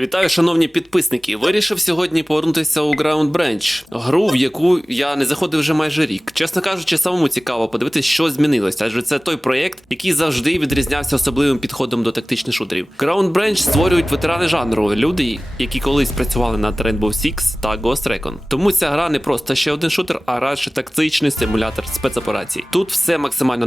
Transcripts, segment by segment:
Вітаю, шановні підписники. Вирішив сьогодні повернутися у Ground Branch, гру, в яку я не заходив вже майже рік. Чесно кажучи, самому цікаво подивитися, що змінилося, адже це той проєкт, який завжди відрізнявся особливим підходом до тактичних шутерів. Ground Branch створюють ветерани жанру, люди, які колись працювали над Rainbow Six та Ghost Recon. Тому ця гра не просто ще один шутер, а радше тактичний симулятор спецоперацій. Тут все максимально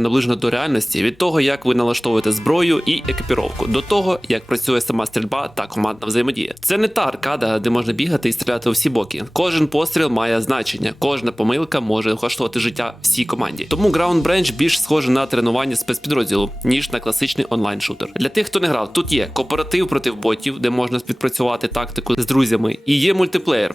наближено до реальності від того, як ви налаштовуєте зброю і екіпіровку, до того, як працює сама стрільба та командна взаємодія. Це не та аркада, де можна бігати і стріляти у всі боки. Кожен постріл має значення, кожна помилка може коштувати життя всій команді. Тому Ground Branch більш схоже на тренування спецпідрозділу, ніж на класичний онлайн-шутер. Для тих, хто не грав, тут є кооператив проти ботів, де можна відпрацювати тактику з друзями, і є мультиплеєр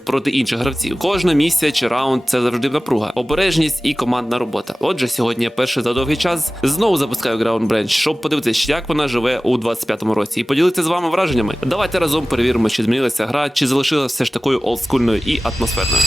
проти інших гравців. Кожна місія чи раунд це завжди напруга, обережність і командна робота. Отже, сьогодні я перший за довгий час знову запускаю Ground Branch, щоб подивитися, як вона живе у 25-му році, і поділитися з вами враженнями. Давайте разом перевіримо, чи змінилася гра, чи залишилася все ж такою олдскульною і атмосферною.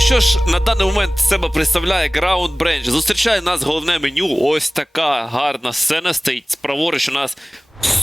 Ну що ж, на даний момент себе представляє Ground Branch. Зустрічає нас головне меню. Ось така гарна сцена стоїть. Праворуч у нас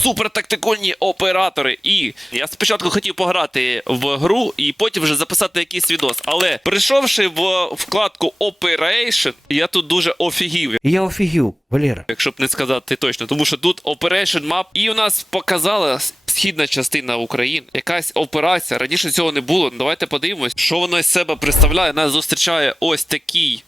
супертактикульні оператори. І я спочатку хотів пограти в гру і потім вже записати якийсь відос. Але прийшовши в вкладку Operation, я тут дуже офігів. Я офігів, Валера. Якщо б не сказати точно, тому що тут Operation Map, і у нас показала східна частина України, якась операція. Раніше цього не було. Давайте подивимось, що воно із себе представляє. Нас зустрічає ось такий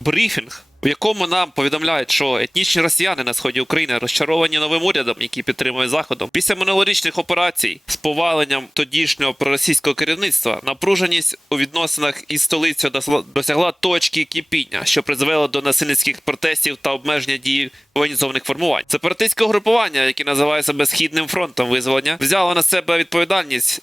брифінг. В якому нам повідомляють, що етнічні росіяни на сході України розчаровані новим урядом, який підтримує заходом. Після минулорічних операцій з поваленням тодішнього проросійського керівництва напруженість у відносинах із столицею досягла точки кипіння, що призвело до насильницьких протестів та обмеження дії воєнізованих формувань. Сепаратистське угрупування, яке називає себе Східним фронтом визволення, взяло на себе відповідальність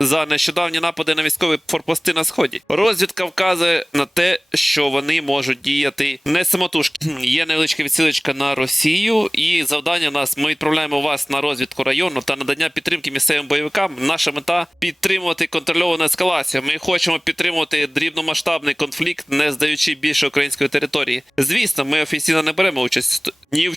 за нещодавні напади на військові форпости на сході. Розвідка вказує на те, що вони можуть діяти не самотужки. Є невеличка відсилочка на Росію, і завдання у нас ми відправляємо вас на розвідку району та надання підтримки місцевим бойовикам. Наша мета підтримувати контрольовану ескалацію. Ми хочемо підтримувати дрібномасштабний конфлікт, не здаючи більше української території. Звісно, ми офіційно не беремо участь ні в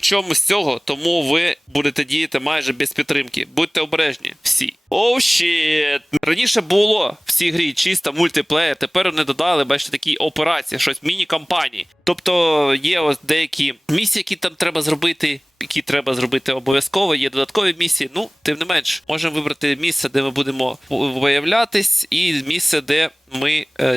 чому з цього, тому ви будете діяти майже без підтримки. Будьте обережні, всі. Оу щіт! Раніше було в цій грі чисто мультиплеєр, тепер вони додали, бачите, такі операції, щось міні-кампанії. Тобто є ось деякі місії, які там треба зробити. Які треба зробити обов'язково, є додаткові місії. Ну, тим не менш, можемо вибрати місце, де ми будемо виявлятись, і місце, де ми, е,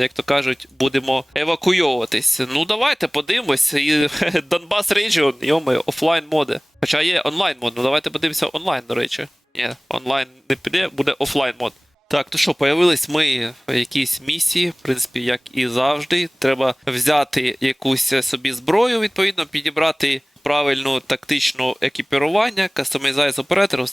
як то кажуть, будемо евакуйовуватись. Ну, давайте подивимось. І Донбас Region, йоми, офлайн моди. Хоча є онлайн мод, ну давайте подивимося онлайн, до речі. Ні, онлайн не піде, буде офлайн мод. Так, то що, появились ми в якійсь місії, в принципі, як і завжди. Треба взяти якусь собі зброю, відповідно, підібрати правильну тактичну екіпірування, кастомізайз оператор, ось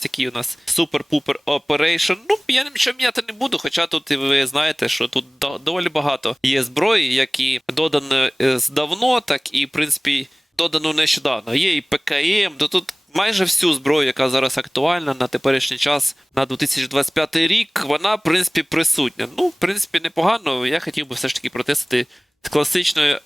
такий у нас супер-пупер оперейшн. Ну, я нічого міняти не буду, хоча тут ви знаєте, що тут доволі багато є зброї, які додані е, здавно, так і, в принципі, додано нещодавно. Є і ПКМ, то тут майже всю зброю, яка зараз актуальна на теперішній час, на 2025 рік, вона, в принципі, присутня. Ну, в принципі, непогано. Я хотів би все ж таки протестити з класичною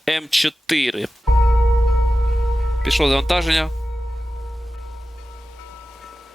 М4. Пішло завантаження.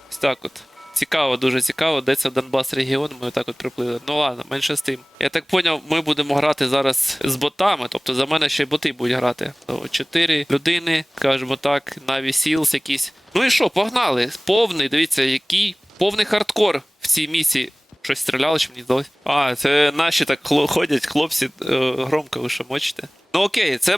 Ось так от. Цікаво, дуже цікаво, де це Донбас регіон, ми отак от приплили. Ну ладно, менше з тим. Я так поняв, ми будемо грати зараз з ботами, тобто за мене ще й боти будуть грати. То Чотири людини, скажімо так, Navy Seals якісь. Ну і що, погнали? Повний, дивіться, який повний хардкор в цій місії. Щось стріляли, чи мені здалось? А, це наші так ходять, хлопці, е, громко ви що мочите. Ну окей, це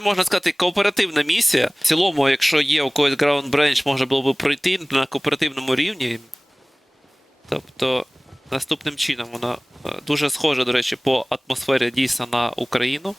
можна сказати кооперативна місія. В цілому, якщо є у когось Ground Branch, можна було б пройти на кооперативному рівні. Тобто, наступним чином вона е, дуже схожа, до речі, по атмосфері дійсно на Україну.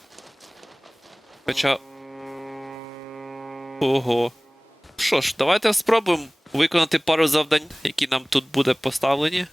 Хоча. Ого. Що ж, давайте спробуємо виконати пару завдань, які нам тут буде поставлені.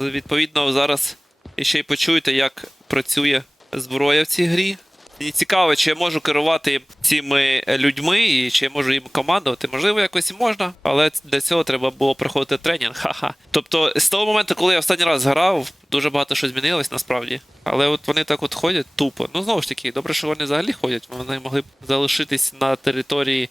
Відповідно, зараз ще й почуєте, як працює зброя в цій грі. Мені цікаво, чи я можу керувати цими людьми і чи я можу їм командувати. Можливо, якось і можна, але для цього треба було проходити тренінг. Ха-ха. Тобто, з того моменту, коли я останній раз грав, дуже багато що змінилось насправді. Але от вони так от ходять тупо. Ну знову ж таки, добре, що вони взагалі ходять. Вони могли б залишитись на території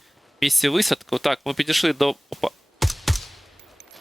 місця висадку. Так, ми підійшли до. Опа.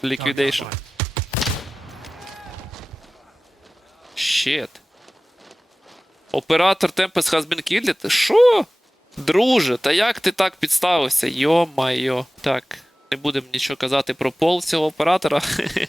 Liquidation. Щет. Оператор Tempest has been killed? Що? Друже, та як ти так підставився? Йо-майо. Так, не будемо нічого казати про пол цього оператора.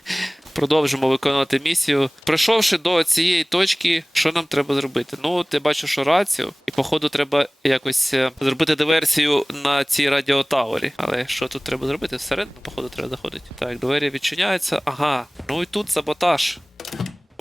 Продовжимо виконувати місію. Прийшовши до цієї точки, що нам треба зробити? Ну, я бачу, що рацію, і походу треба якось е, зробити диверсію на цій радіотаурі. Але що тут треба зробити? Всередину, походу, треба заходити. Так, двері відчиняються. Ага. Ну і тут саботаж.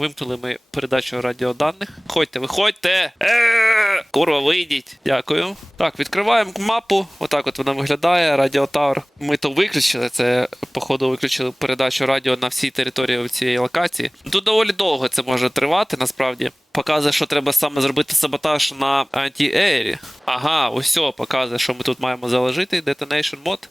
Вимкнули ми передачу радіоданих. Ходьте, виходьте! Е, Курва, вийдіть. Дякую. Так, відкриваємо мапу. Отак от вона виглядає. Радіотавр. Ми то виключили. Це, походу, виключили передачу радіо на всій території цієї локації. Тут доволі довго це може тривати, насправді. Показує, що треба саме зробити саботаж на анті-ері. Ага, ось показує, що ми тут маємо заложити. Detonation mod,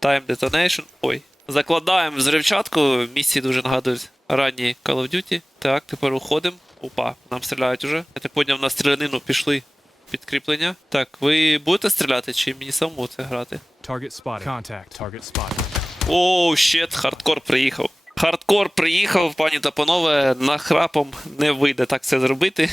Time Detonation. Ой. Закладаємо взривчатку. Місії дуже нагадують ранні Call of Duty. Так, тепер уходимо. Опа, нам стріляють уже. Я так поняв, на стрілянину пішли підкріплення. Так, ви будете стріляти чи мені самому це грати? Target spotted. Contact. Target spotted. Оу, щет, хардкор приїхав. Хардкор приїхав, пані та панове, нахрапом не вийде так це зробити.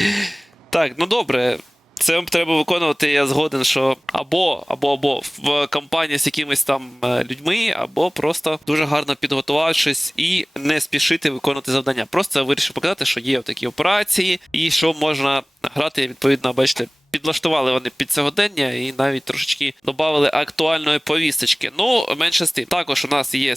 так, ну добре. Це треба виконувати, я згоден, що або, або, або в компанії з якимись там е, людьми, або просто дуже гарно підготувавшись і не спішити виконувати завдання. Просто вирішив показати, що є такі операції, і що можна грати, відповідно, бачите, підлаштували вони під сьогодення і навіть трошечки додали актуальної повісточки. Ну, менше з тим. Також у нас є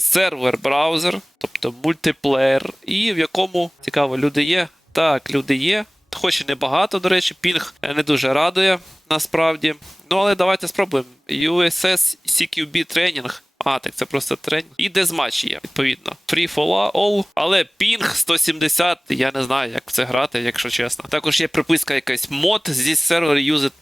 сервер-браузер, тобто мультиплеєр, і в якому цікаво, люди є. Так, люди є. Хоч і небагато, до речі, пінг не дуже радує насправді. Ну, але давайте спробуємо. USS CQB тренінг. А, так це просто тренінг. І дезматч є, відповідно. Free for all. Але пінг 170, я не знаю, як в це грати, якщо чесно. Також є приписка якась мод. This server used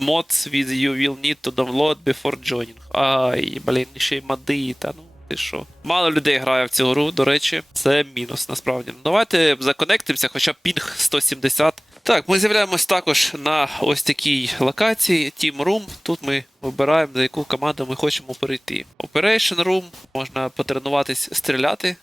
mods with you will need to download before joining. Ай, блін, ще й моди, та ну. Ти що? Мало людей грає в цю гру, до речі, це мінус насправді. Ну, давайте законектимося, хоча пінг 170. Так, ми з'являємось також на ось такій локації Team Room. Тут ми вибираємо, за яку команду ми хочемо перейти. Operation Room, можна потренуватись стріляти.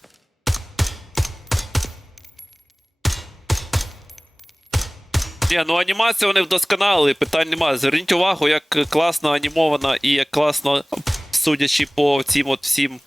Ні, ну анімацію вони вдосконалили, питань немає. Зверніть увагу, як класно анімована і як класно, судячи по цим от всім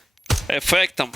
ефектам,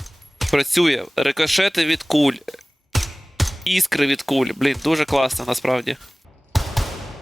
працює. Рикошети від куль, іскри від куль. Блін, дуже класно насправді.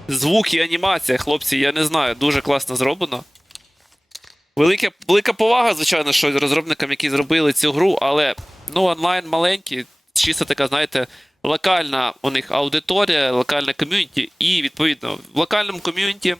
Звук і анімація, хлопці, я не знаю, дуже класно зроблено. Велика, велика повага, звичайно, що розробникам, які зробили цю гру, але ну, онлайн маленький, чисто така, знаєте, локальна у них аудиторія, локальне ком'юніті, і відповідно в локальному ком'юніті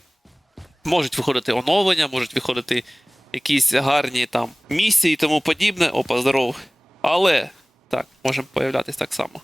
можуть виходити оновлення, можуть виходити якісь гарні там місії і тому подібне. Опа, здоров. Але так, можемо появлятись так само.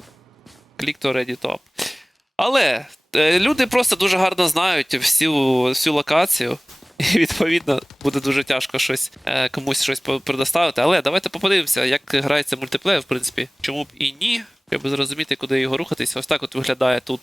Click to ready to up. Але е, люди просто дуже гарно знають всю, всю локацію. І відповідно буде дуже тяжко щось е, комусь щось предоставити. Але давайте подивимося, як грається мультиплеєр, в принципі. Чому б і ні? Щоб зрозуміти, куди його рухатись. Ось так от виглядає тут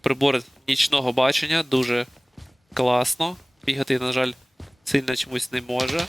прибор нічного бачення. Дуже класно. Бігати, на жаль, сильно чомусь не може.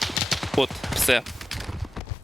От, все.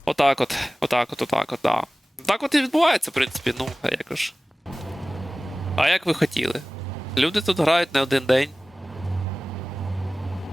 Отак от. Отак от, отак от, да. Так от і відбувається, в принципі. Ну, а як ж. А як ви хотіли? Люди тут грають не один день.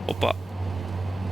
Опа.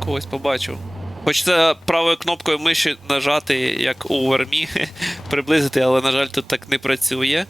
Когось побачив. Хочеться правою кнопкою миші нажати, як у армі, приблизити, але, на жаль, тут так не працює.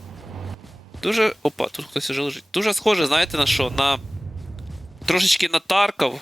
Дуже. Опа, тут хтось уже лежить. Дуже схоже, знаєте на що? На. Трошечки на Тарков,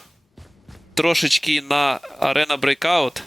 трошечки на Arena Breakout.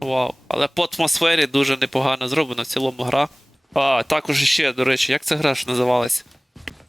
Вау. Але по атмосфері дуже непогано зроблена в цілому гра. А, також ще, до речі, як ця гра ж називалась?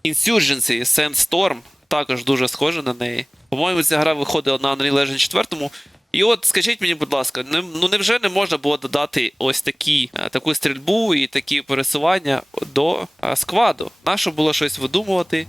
Insurgency Sandstorm. Також дуже схожа на неї. По-моєму, ця гра виходила на Unreal Engine 4. І от скажіть мені, будь ласка, не, ну невже не можна було додати ось такі, е, таку стрільбу і такі пересування до е, скваду? Нащо було щось видумувати?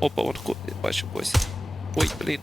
Опа, вон ку- бачу ось. Ой, блін.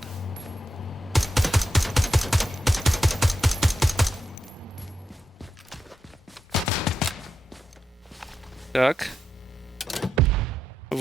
Так.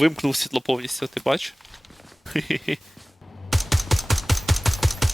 Вимкнув світло повністю, ти бачиш?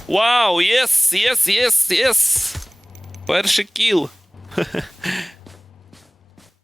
Вау, єс, єс, єс, єс! Перший кіл.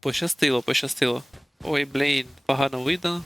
Пощастило, пощастило. Ой, блін, погано видно.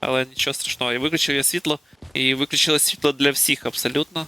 Але нічого страшного. Я виключив я світло. І виключило світло для всіх абсолютно.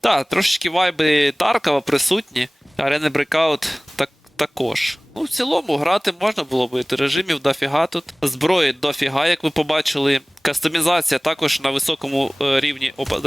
Так, трошечки вайби Таркова присутні. Арена Breakout так, також. Ну, в цілому, грати можна було би. Режимів дофіга тут. Зброї дофіга, як ви побачили. Кастомізація також на високому е, рівні. Опа.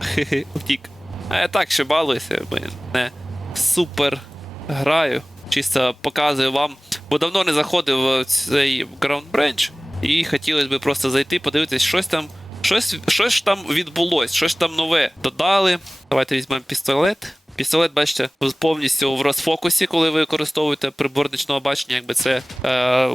Хе-хе, втік. А я так ще балуюся, бо не супер граю. Чисто показую вам. Бо давно не заходив в цей Ground Branch. І хотілося б просто зайти, подивитись, щось там. Щось, щось там відбулось, щось там нове додали. Давайте візьмемо пістолет. Пістолет, бачите, повністю в розфокусі, коли ви використовуєте прибор нічного бачення, якби це е,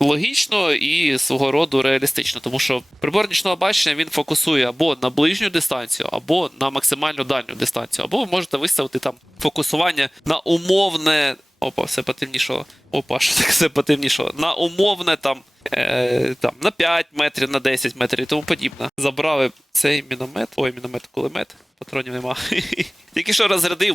логічно і свого роду реалістично. Тому що прибор нічного бачення він фокусує або на ближню дистанцію, або на максимально дальню дистанцію, або ви можете виставити там фокусування на умовне. Опа, все потемнішало. Опа, що так все потемнішало. На умовне там, е, там на 5 метрів, на 10 метрів і тому подібне. Забрали цей міномет. Ой, міномет, кулемет. Патронів нема. Тільки що розрядив,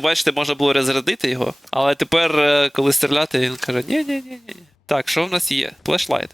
бачите, можна було розрядити його. Але тепер, е, коли стріляти, він каже: ні ні ні Так, що в нас є? Флешлайт.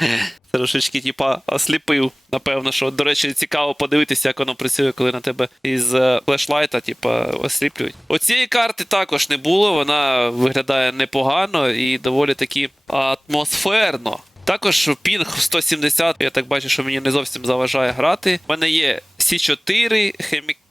Трошечки, типа, осліпив. Напевно, що, до речі, цікаво подивитися, як воно працює, коли на тебе із е, флешлайта, типа, осліплюють. Оцієї карти також не було, вона виглядає непогано і доволі таки атмосферно. Також пінг 170, я так бачу, що мені не зовсім заважає грати. У мене є C4,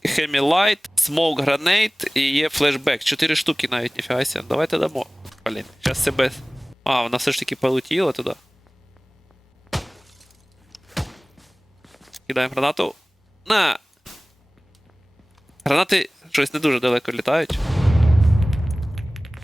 Хемілайт, Smoke Grenade і є флешбек. Чотири штуки навіть, ніфіга себе. Давайте дамо. Блін, зараз себе. А, вона все ж таки полетіла туди. Кидаємо гранату. На! Гранати щось не дуже далеко літають.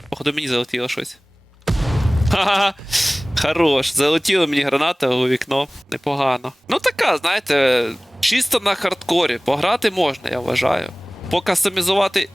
Походу мені залетіло щось. Ха-ха! Хорош, залетіла мені граната у вікно. Непогано. Ну така, знаєте, чисто на хардкорі. Пограти можна, я вважаю. Покастомізувати.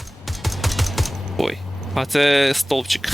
Ой. А це стовпчик.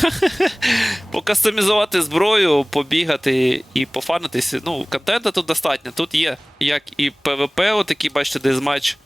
Покастомізувати зброю, побігати і пофанитися. Ну, контенту тут достатньо. Тут є як і ПВП, отакі, бачите, дезматч.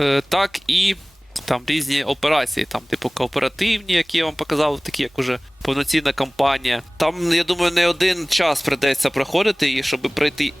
Е, так і там різні операції, там, типу, кооперативні, які я вам показав, такі як уже повноцінна кампанія. Там, я думаю, не один час придеться проходити, і щоб пройти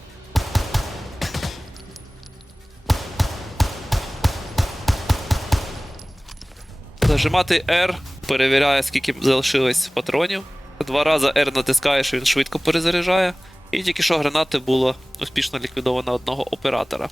Зажимати R, перевіряє, скільки залишилось патронів. Два рази R натискаєш, він швидко перезаряджає. І тільки що гранати було успішно ліквідовано одного оператора,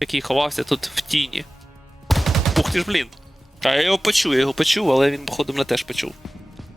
який ховався тут в тіні. Ух ти ж, блін. А я його почув, я його почув, але він, походу, мене теж почув.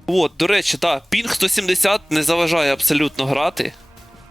От, до речі, так, пінг 170 не заважає абсолютно грати,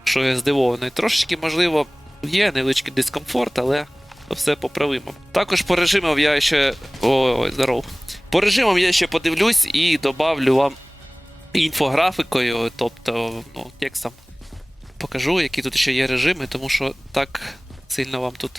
що я здивований. Трошечки, можливо, є невеличкий дискомфорт, але все поправимо. Також по режимам я ще. Ой, ой, здоров. По режимам я ще подивлюсь і добавлю вам інфографікою, тобто, ну, текстом покажу, які тут ще є режими, тому що так сильно вам тут.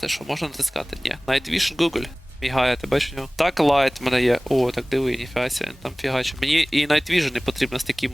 Це що, можна натискати? Ні. Night Vision Google. Мігає, ти бачиш нього? Так, Light в мене є. О, так диви, ніфіга там фігаче. Мені і Night Vision не потрібно з таким.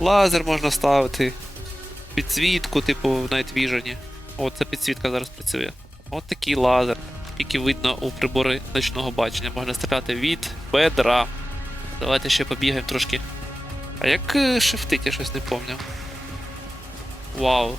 Лазер можна ставити. Підсвітку, типу, в Night Vision. О, це підсвітка зараз працює. От такий лазер, який видно у прибори ночного бачення. Можна стріляти від бедра. Давайте ще побігаємо трошки. А як е, шифтить, я щось не пам'ятаю. Вау.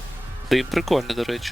Дим прикольний, до речі.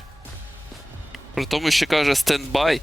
При тому, що каже стендбай.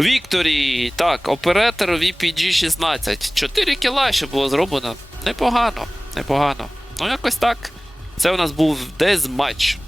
Вікторі! Так, оператор VPG-16. 4 кіла ще було зроблено. Непогано, непогано. Ну, якось так. Це у нас був дезматч.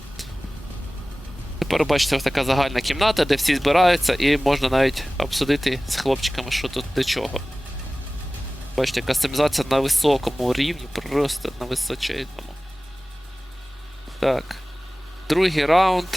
Тепер бачите, ось така загальна кімната, де всі збираються, і можна навіть обсудити з хлопчиками, що тут до чого. Бачите, кастомізація на високому рівні, просто на височенному. Так. Другий раунд.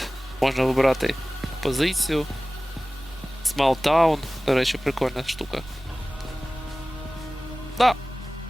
Можна вибирати позицію. Small Town. До речі, прикольна штука. Да.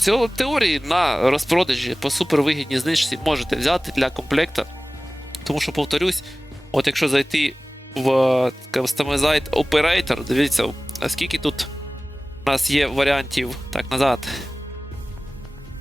Цього теорії на розпродажі по супервигідній знижці можете взяти для комплекта. Тому що, повторюсь, от якщо зайти в Customized Operator, дивіться, скільки тут у нас є варіантів так назад.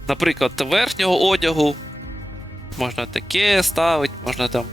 Наприклад, верхнього одягу. Можна таке ставити, можна там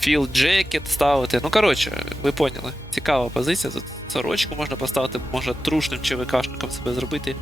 Field Jacket ставити. Ну, коротше, ви поняли. Цікава позиція. Тут сорочку можна поставити, можна трушним чи ВКшником себе зробити.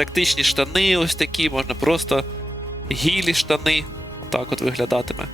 Тактичні штани ось такі, можна просто гілі штани. Так от виглядатиме.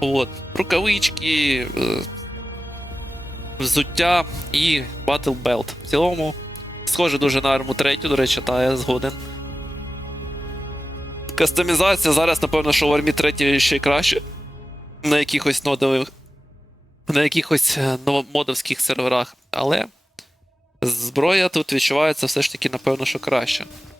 От. Рукавички, е, взуття і Battle Belt. В цілому, схоже дуже на арму третю, до речі, та я згоден. Кастомізація зараз, напевно, що в армії третій ще й краще. На якихось нодових. На якихось е, новомодовських серверах. Але зброя тут відчувається все ж таки, напевно, що краще,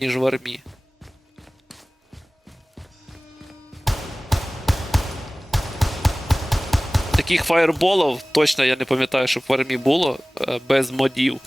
ніж в армії. Таких фаєрболів точно я не пам'ятаю, щоб в армії було е, без модів.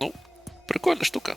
Ну, прикольна штука.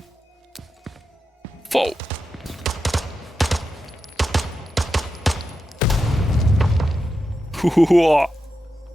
Ху-ху-ху.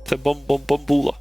Це бом-бом-бомбула.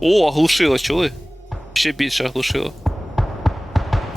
О, оглушило, чули? Ще більше оглушило.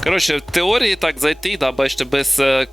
Коротше, в теорії так зайти, да, бачите, без е,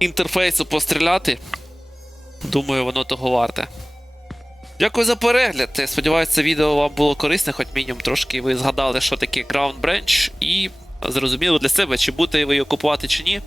інтерфейсу постріляти. Думаю, воно того варте. Дякую за перегляд. Я сподіваюся, це відео вам було корисне, хоч мінімум трошки ви згадали, що таке Ground Branch, і зрозуміли для себе, чи будете ви його купувати чи ні.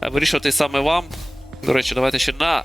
Вирішувати саме вам. До речі, давайте ще на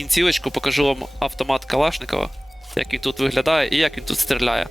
кінцівочку покажу вам автомат Калашникова, як він тут виглядає і як він тут стріляє.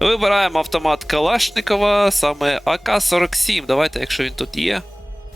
Вибираємо автомат Калашникова, саме АК-47. Давайте, якщо він тут є.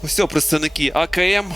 Ось представники АКМ.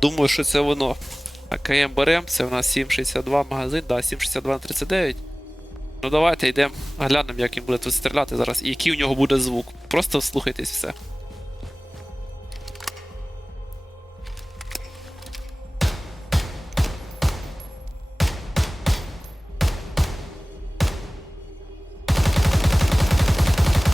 Думаю, що це воно. АКМ беремо, це у нас 7,62 магазин, да, 7,62 на 39. Ну давайте йдемо, глянемо, як він буде тут стріляти зараз і який у нього буде звук. Просто слухайтесь все.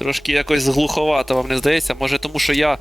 Трошки якось глуховато, вам не здається. Може тому, що я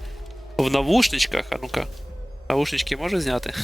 в навушничках. А ну-ка. Навушнички можу зняти?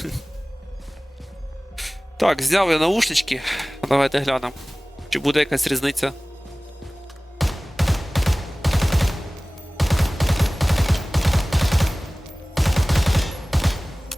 Так, зняв я наушнички. Давайте глянемо. Чи буде якась різниця?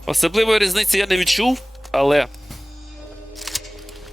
Особливої різниці я не відчув, але.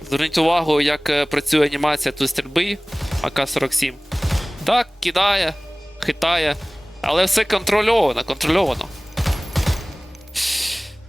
Зверніть увагу, як е, працює анімація тут стрільби АК-47. Так, кидає, хитає, але все контрольовано, контрольовано.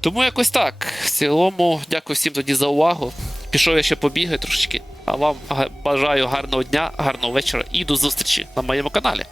Тому якось так. В цілому, дякую всім тоді за увагу. Пішов я ще побігаю трошечки. А вам бажаю гарного дня, гарного вечора і до зустрічі на моєму каналі.